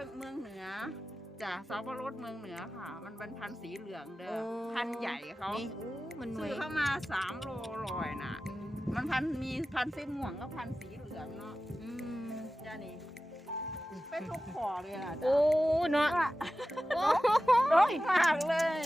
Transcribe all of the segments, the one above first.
พิ่งเมืองเหนือจ้ะสับปะรดเมืองเหนือค่ะ มันเป็นพันธุ์สีเหลืองเด้อโอ้พันธุ์ใหญ่เขานี่อู้มันหน่ซื้วยอเข้ามาสามโลลอยน่ะอืมมันพันธุ์มีพันธุ์สีม่วงก็พันธุ์สีเหลืองเนาะอืมจ้านี่เป็นทุกขอเลยนะโอ้เนาะจ้ะโอ้รกมากเลย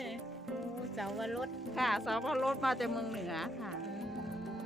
โอ้เสาวรสค่ะสับปะรดมาจากเมืองเหนือค่ะ อื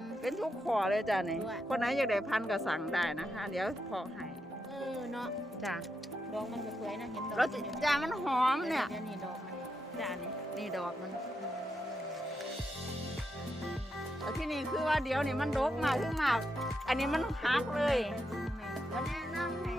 ม เป็นทุกขอเลยจ้ะนี่ด้วย คนไหนอยากได้พันธุ์ก็สั่งได้นะคะ เดี๋ยวพอให้เออเนาะจ้ะ ดอกมันก็สวยนะเห็นดอกแล้วมันอยู่จ้ามันหอมเนี่ยดี๋วนี่ดอกมันนี่จ้านี่นี่ดอกมันแล้วที่นี่คือว่าเดี๋ยวนี่มันดกมากขึ้นมากอันนี้มันหักเลย วันนี้น้ำให้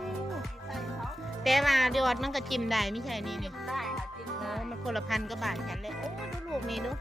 ใส่เขาแต่ว่าเดี๋ยวมันก็จิ้มได้ไม่ใช่นี่กินี่นได้ค่ะกินโอ้ได้มันคนละพันก็บาทกันเลยโอ้ดูลูกนี่ดู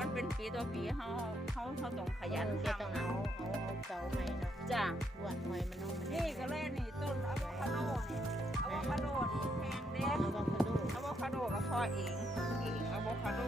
มันเป็นปีตัวปีเขาเขาเขาต้องขยันจะทำต้องนะเอาเอาเอาเสาให้เนาะจ้าหวานหอยมันน้องมันเอนี่งก็เลยนี่ต้นอะโวคาโดนี่อะโวคาโดนี่แพงเด้เอาบอกเขาดูอะโวคาโดก็พอเองเองอะโวคาโด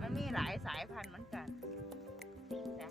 มันมีหลายสายพันธุ์เหมือนกันจ้ะ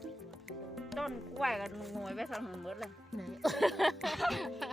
ต้นกล้วยก็งวยไปทางหมดเลยไหน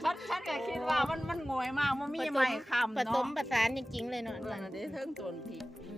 ฉันฉันก็คิดว่ามันมันงวยมากมันมีไม้คำผเนาะสมประสานจริงๆเลยเนาะเออนั่นเด้เทิงต้นพริก อืมงามจัง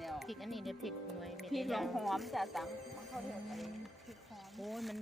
นี่นั่นเดียวพริกอันนี้เดี๋ยวพริกหน่วยเม็ดพริกใหญ่หอมจ้ะตังมันเขาเรียกอะไรพริกหอมโอ้ยมัน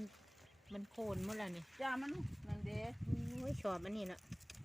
มันโคนหมดแล้วนี่จ้ามันนั่นเด้โอ้ยชอบอันนี้เนาะ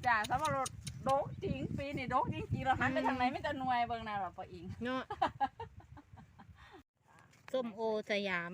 จ้าสำหรับรถโดกจริงปีนี่โดกจริงจริงเราหันไปทางไหนไม่แต่หน่วยเบิ่งหน้าเราปะอิงเนาะส้มโอสยาม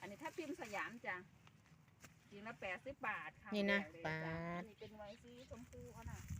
อันนี้ถ้าพิมพ์สยามจ้ะจริงละแปดสิบบาทค่ะนี่นะแปดเลยจ้บาทอันนี้เป็นไวซีชมพูเขาน่ะอร่อยโ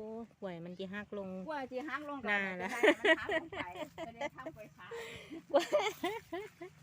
อ้หวยมันจะหักลงกล้วยจีฮักลงน่าละละมันฮักลงไปไม่ได้ทำไปขาย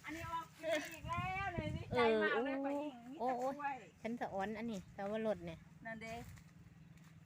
อันนี้ออกอีกแล้วเลยดีใจมากเลยปะอิงมีโอ้แต่โอ้กล้วย ฉันสะอ้อนอันนี้สาวรสเนี่ย นั่นเด้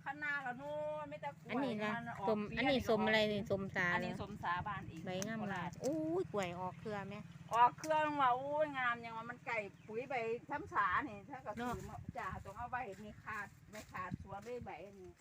ข้างหน้าเรานู่นไม่แต่กล้วยอันนี้นะมัออกสมเปรี้ยวอันนี้สมอะไรนี่สมสาอันเลนี้ยสมสาบานอีกใบงามโคมาราชโอ้ยกล้วยออกเครือไหม ออกเครื่องว่าอู้ยงามยังว่ามันไก่ปุ๋ยใบช้ำสานี่ถ้าก็ถือมาจ่าต้องเอาใบนี่ขาดไม่ขาดสวนด้วยใบอันนี้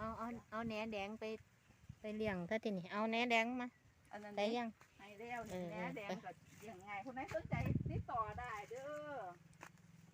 เอาเอาเอาแหนแดงไป ไปเลี้ยงถ้าทีนี่เอาแหนแดงมาอันนั้นได้เด้ยังให้แล้วเอนี่อแหน่แดงกับยังไงคนไหนสนใจติดต่อได้เด้อ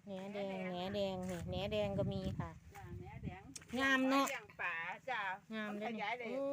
แหนแดงแหนแดงนี่แหนแดงก็มีค่ะจ้าแหน่แดงงามเนอะลี้ยงป่าจ้างามมันเลขยนี่ยายได้โอ้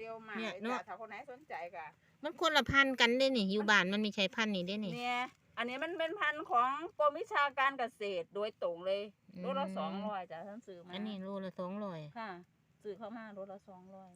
เร็วมากเนี่เลยยเนอะจ้าถ้าคนไหนสนใจก็มันคนละพันธุ์กันเด้นี่อยู่บ้านมันมีใช้พันธุ์นี่เด้นี่เนี่ยอันนี้มันเป็นพันธุ์ของกรมวิชาการเกษตรโดยตรงเลยอืมรถละสองร้อยจ้ะท่านซื้อมาอันนี้โลละสองร้อยค่ะ ซื้อเข้ามารถละสองร้อย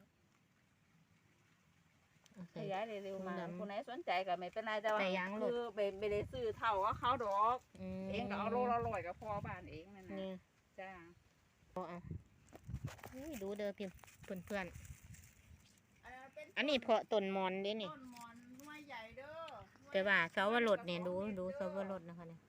เอาขใส่ยายได้เร็วมากถุงดำคนไหนสนใจก็ไม่เป็นไรแต่ว่าแต่ยางรถคือไม่ไม่ได้ซื้อเท่าว่าเขาดอกมเองก็เอาโลละร้อยก็พอบ้านเองนั่นนะนี่จ้าเอาเอาอุ้ยดูเด้อพี่เพื่อนเพื่อนเอ่อเป็นๆอันนี้เพาะต้นมอนเด้นี่ ต้นหมอนหน่วยใหญ่เด้อหน่วยแต่ว่าเสาวรสเนี่ยดูกระดูสเสาองวเม็ดรเด้อสนะคะเนี่ย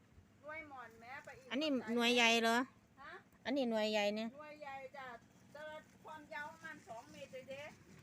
หน่วยหมอนแม่ไปกอันนี้หน่วยใหญ่เหรอ ฮะอันนี้หน่วยใหญ่เนี่ย หน่วย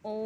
โอ้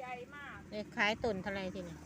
ใหญ่มากเลยขายต้นเท่าไหรทีนี่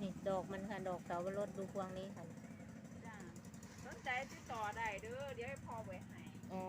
นี่ดอกมันค่ะ ดอกเสาวรสดูพวงนี้ค่ะ จ้าสนใจติดต่อได้เด้อเดี๋ยวให้พ่อไว้ให้อ๋อ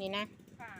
นี่นะ ค่ะ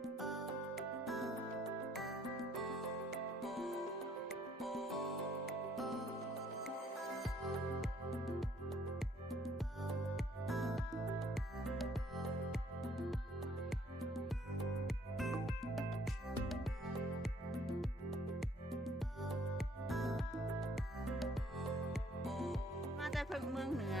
เมืองเหนือ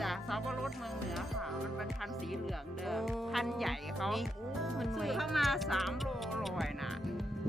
จ้ะสับปะรดเมืองเหนือค่ะ มันเป็นพันธุ์สีเหลืองเด้อโอ้ พันธุ์ใหญ่เขานี่โอ้มันหน่ซื้วอยเข้ามาสามโลลอยน่ะ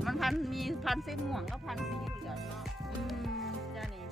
มันพันธุ์มีพันธุ์สีม่วงก็พันธุ์สีเหลืองเนาะอืมจ้านี่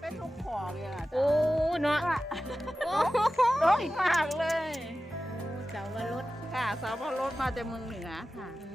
เป็นทุกขอเลยอะโอ้เนาะว่าโอ้ดกมากเลย เสาวรสค่ะสาวรถมาจากเมืองเหนือค่ะ อื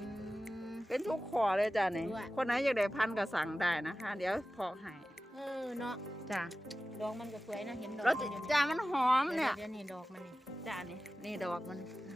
ม เป็นทุกขอเลยจ้ะนี่ด้วย คนไหนอยากได้พันธุ์ก็สั่งได้นะคะ เดี๋ยวพอให้เออเนาะจ้ะ ดอกมันก็สวยนะเห็นดอกแล้วมันอยู่จ้ามันหอมเนี่ย เดี๋ยวนี้ดอกมันนี่จ้านี่นี่ดอกมันเอ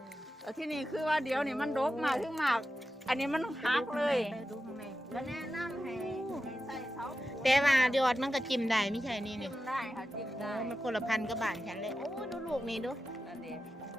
อแล้วที่นี่คือว่าเดี๋ยวนี่มันดกมากถึงมาก อันนี้มันหักเลย ไปดูข้างในก็แนะนำให้ให้ใส่เสาแต่ว่าเดี๋ยวมันก็จิ้มได้ไม่ใช่นี่จิ้นี่มได้ค่ะจิ้มโอ้ได้มันคนละพันกับบานฉันเลยโอ้ดูลูกนี่ดูอันนี้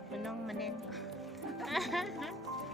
มันน้องมันแน่น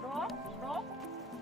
ดกดก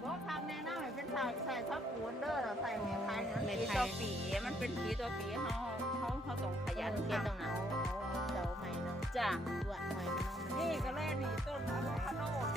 ดกทางแนะนำให้เป็นใส่ใส่ซับปูนเด้อใส่แม่ไทยมันปีตัวปีมันเป็นปีตัวปีเขาเขาเขาต้องขยันเก็บตรงเอาเอาเดาใหม่เนาะจ้ะด้วยหอยมันน้องมันนี่ก็เลยนี่ต้นอะโวคาโดอะ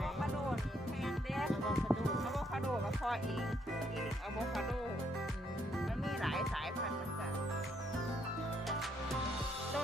โวคาโดนี่แพงเด้อะโวคาโดอะโวคาโดก็พอเองอีลิงอะโวคาโดมันมีหลายสาย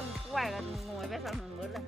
นกล้วยก็งวยไปสนุนหมดเลย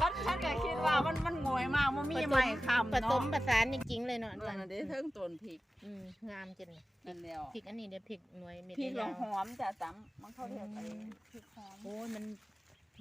ฉันฉันก็คิดว่ามันมันงวยมากมันมีไม้คำผเนาะสมผสานจริงๆเลยเนาะนั่นนะเด้เทิงต้นพริกอืมงามจังเลยนั่นเดียวพริกอันนี้เดี๋ยวพริกหน่วยเม็ดพริกยาวหอมจ้ะตำมันเขาเรียกอะไรพริกหอมโอ้ยมัน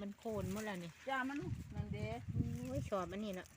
มันโคนหมดแล้วนี่จ้ามันนั่นเด้โอ้ยชอบอันนี้เนาะ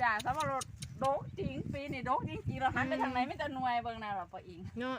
จ้าสำหรับรถโดกจริงปีนี่โดกจริงๆเราหันไปทางไหนไม่แต่หน่วยเบิ่งหน้าเราปะอิงเนาะ